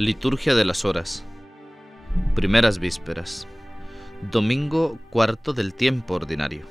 Liturgia de las Horas. Primeras Vísperas. Domingo cuarto del tiempo ordinario.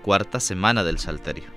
Cuarta semana del Salterio.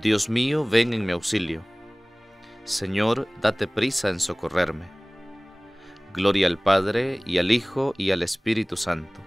Dios mío, ven en mi auxilio. Señor, date prisa en socorrerme. Gloria al Padre, y al Hijo, y al Espíritu Santo,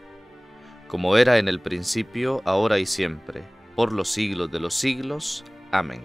como era en el principio, ahora y siempre, por los siglos de los siglos. Amén.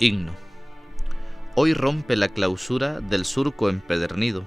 Himno. Hoy rompe la clausura del surco empedernido,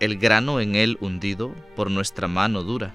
el grano en él hundido por nuestra mano dura,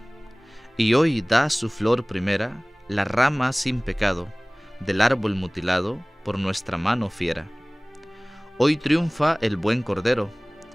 y hoy da su flor primera, la rama sin pecado, del árbol mutilado por nuestra mano fiera. Hoy triunfa el buen Cordero,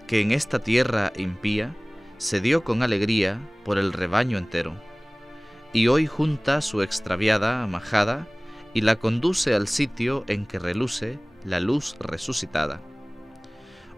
que en esta tierra impía se dio con alegría por el rebaño entero, y hoy junta su extraviada majada y la conduce al sitio en que reluce la luz resucitada.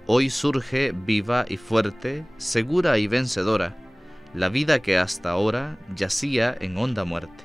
Hoy surge viva y fuerte, segura y vencedora, la vida que hasta ahora yacía en honda muerte.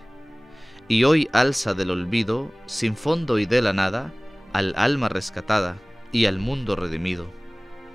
Y hoy alza del olvido, sin fondo y de la nada, al alma rescatada y al mundo redimido.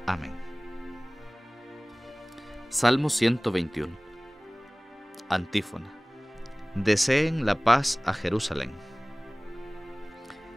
Amén. Salmo 121 Antífona Deseen la paz a Jerusalén.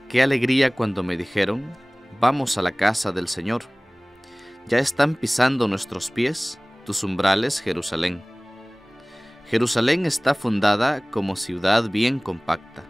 Qué alegría cuando me dijeron, vamos a la casa del Señor. Ya están pisando nuestros pies tus umbrales, Jerusalén. Jerusalén está fundada como ciudad bien compacta.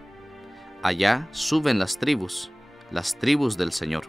Allá suben las tribus, las tribus del Señor.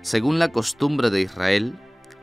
Según la costumbre de Israel,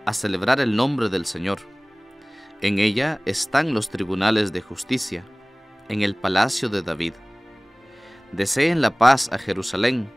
a celebrar el nombre del Señor. En ella están los tribunales de justicia, en el palacio de David. Deseen la paz a Jerusalén,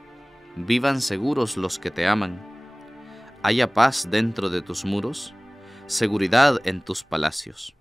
vivan seguros los que te aman. Haya paz dentro de tus muros, seguridad en tus palacios.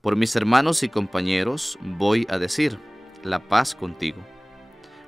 Por mis hermanos y compañeros voy a decir, la paz contigo.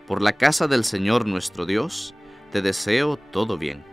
Por la casa del Señor nuestro Dios, te deseo todo bien.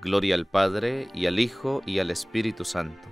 Gloria al Padre, y al Hijo, y al Espíritu Santo,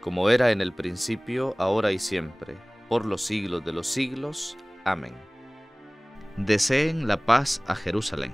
como era en el principio, ahora y siempre por los siglos de los siglos. Amén. Deseen la paz a Jerusalén.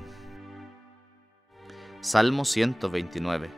Salmo 129.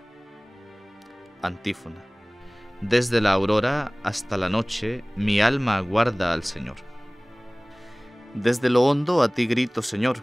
Antífona. Desde la aurora hasta la noche mi alma aguarda al Señor. Desde lo hondo a ti grito, Señor.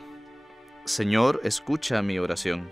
Señor, escucha mi oración.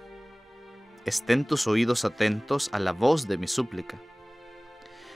Estén tus oídos atentos a la voz de mi súplica.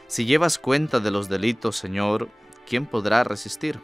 Si llevas cuenta de los delitos, Señor, ¿quién podrá resistir?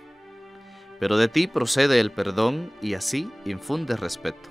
Pero de ti procede el perdón y así infunde respeto.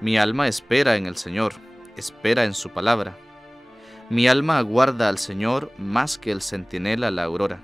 Mi alma espera en el Señor, espera en su palabra. Mi alma aguarda al Señor más que el centinela la aurora.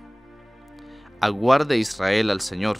Aguarde Israel al Señor,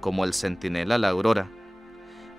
como el centinela la aurora,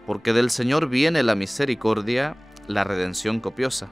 porque del Señor viene la misericordia, la redención copiosa,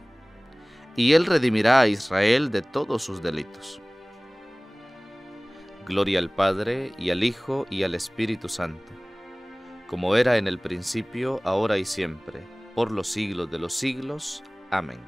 y Él redimirá a Israel de todos sus delitos. Gloria al Padre, y al Hijo, y al Espíritu Santo, como era en el principio, ahora y siempre, por los siglos de los siglos. Amén.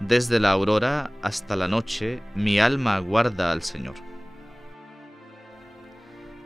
Desde la aurora hasta la noche, mi alma aguarda al Señor.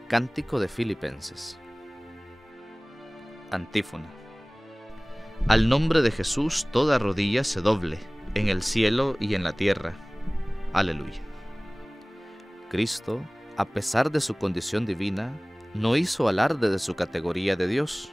Cántico de Filipenses. Antífona. Al nombre de Jesús toda rodilla se doble, en el cielo y en la tierra. Aleluya. Cristo, a pesar de su condición divina, no hizo alarde de su categoría de Dios.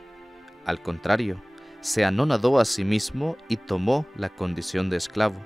Al contrario, se anonadó a sí mismo y tomó la condición de esclavo,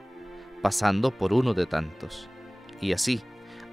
pasando por uno de tantos. Y así,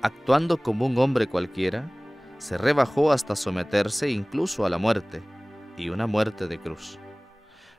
actuando como un hombre cualquiera, se rebajó hasta someterse incluso a la muerte, y una muerte de cruz.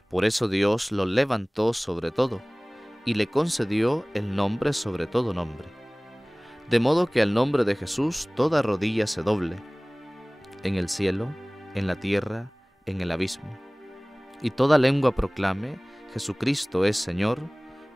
Por eso Dios lo levantó sobre todo, y le concedió el nombre sobre todo nombre de modo que al nombre de Jesús toda rodilla se doble, en el cielo, en la tierra, en el abismo, y toda lengua proclame, Jesucristo es Señor,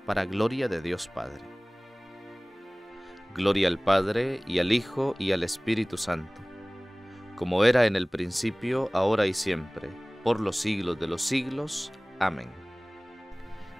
para gloria de Dios Padre. Gloria al Padre, y al Hijo, y al Espíritu Santo, como era en el principio, ahora y siempre, por los siglos de los siglos. Amén.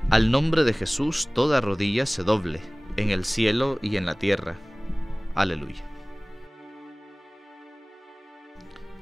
Al nombre de Jesús toda rodilla se doble, en el cielo y en la tierra Aleluya.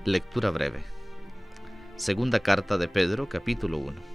Lectura breve. Segunda carta de Pedro, capítulo 1.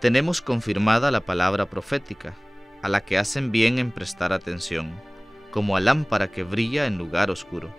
tenemos confirmada la palabra profética, a la que hacen bien en prestar atención, como a lámpara que brilla en lugar oscuro,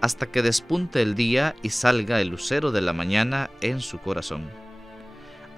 hasta que despunte el día y salga el lucero de la mañana en su corazón.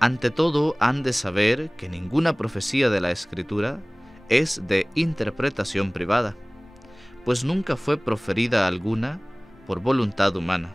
Ante todo han de saber que ninguna profecía de la Escritura es de interpretación privada, pues nunca fue proferida alguna por voluntad humana,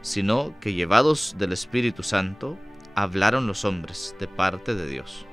sino que llevados del Espíritu Santo, hablaron los hombres de parte de Dios.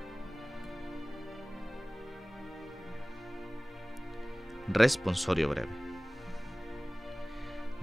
Responsorio breve.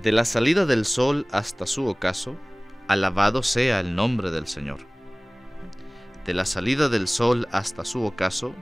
De la salida del sol hasta su ocaso, alabado sea el nombre del Señor. De la salida del sol hasta su ocaso,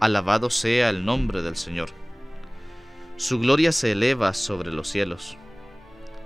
alabado sea el nombre del Señor. Su gloria se eleva sobre los cielos.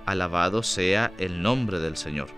Alabado sea el nombre del Señor.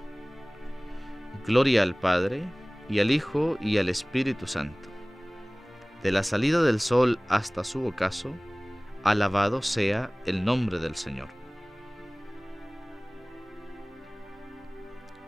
Gloria al Padre, y al Hijo, y al Espíritu Santo. De la salida del sol hasta su ocaso, alabado sea el nombre del Señor.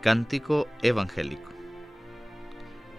Cántico Evangélico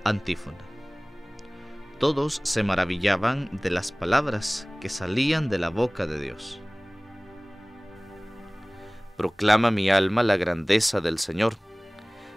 Antífona Todos se maravillaban de las palabras que salían de la boca de Dios. Proclama mi alma la grandeza del Señor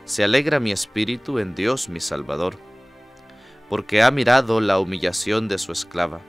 se alegra mi espíritu en Dios mi Salvador, porque ha mirado la humillación de su esclava.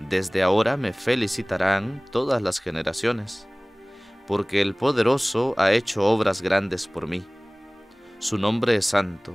Desde ahora me felicitarán todas las generaciones, porque el poderoso ha hecho obras grandes por mí. Su nombre es santo,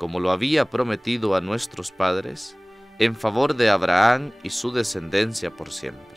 como lo había prometido a nuestros padres, en favor de Abraham y su descendencia por siempre.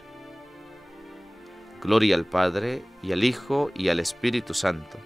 Gloria al Padre, y al Hijo, y al Espíritu Santo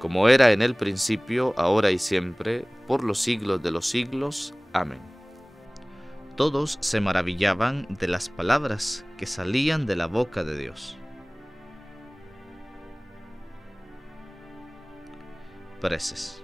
como era en el principio, ahora y siempre, por los siglos de los siglos. Amén. Todos se maravillaban de las palabras que salían de la boca de Dios. Preces.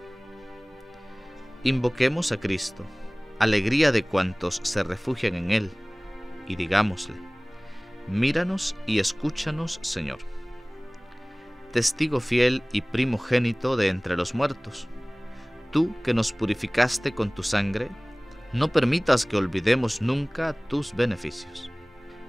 Invoquemos a Cristo, alegría de cuantos se refugian en Él, y digámosle, míranos y escúchanos, Señor testigo fiel y primogénito de entre los muertos. Tú que nos purificaste con tu sangre, no permitas que olvidemos nunca tus beneficios.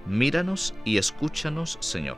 Míranos y escúchanos, Señor.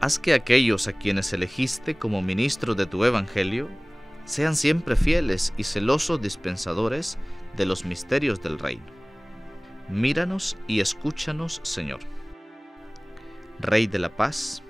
Haz que aquellos a quienes elegiste como ministros de tu Evangelio sean siempre fieles y celosos dispensadores de los misterios del reino. Míranos y escúchanos, Señor. Rey de la paz,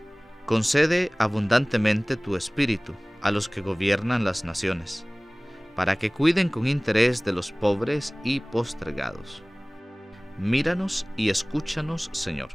Concede abundantemente tu espíritu a los que gobiernan las naciones, para que cuiden con interés de los pobres y postregados. Míranos y escúchanos, Señor.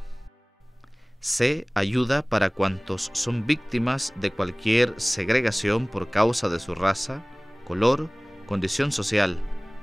Sé ayuda para cuantos son víctimas de cualquier segregación por causa de su raza, color, condición social,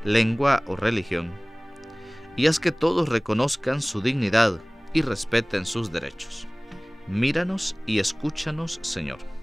lengua o religión, y haz que todos reconozcan su dignidad y respeten sus derechos. Míranos y escúchanos, Señor.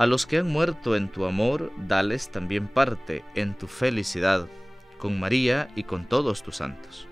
A los que han muerto en tu amor, dales también parte en tu felicidad, con María y con todos tus santos.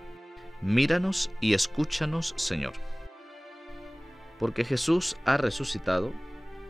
Míranos y escúchanos, Señor. Porque Jesús ha resucitado,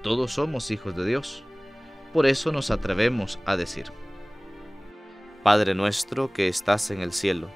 todos somos hijos de Dios. Por eso nos atrevemos a decir, Padre nuestro que estás en el cielo,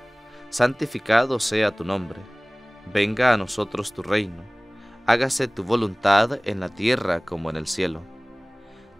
santificado sea tu nombre, venga a nosotros tu reino, hágase tu voluntad en la tierra como en el cielo.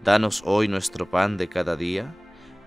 Danos hoy nuestro pan de cada día,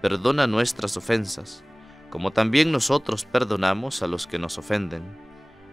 perdona nuestras ofensas como también nosotros perdonamos a los que nos ofenden.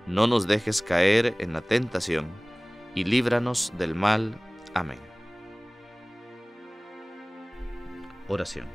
No nos dejes caer en la tentación, y líbranos del mal. Amén. Oración.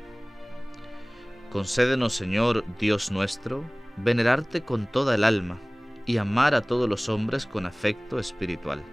Concédenos, Señor Dios nuestro, venerarte con toda el alma y amar a todos los hombres con afecto espiritual.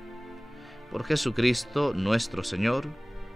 Por Jesucristo nuestro Señor.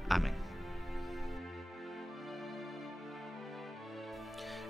Amén.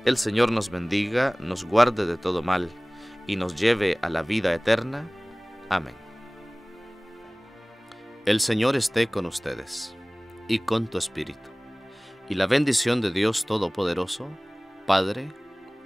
El Señor nos bendiga, nos guarde de todo mal y nos lleve a la vida eterna. Amén. El Señor esté con ustedes y con tu espíritu. Y la bendición de Dios Todopoderoso, Padre,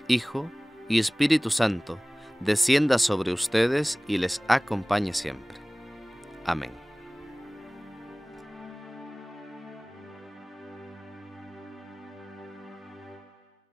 Hijo y Espíritu Santo, descienda sobre ustedes y les acompañe siempre. Amén.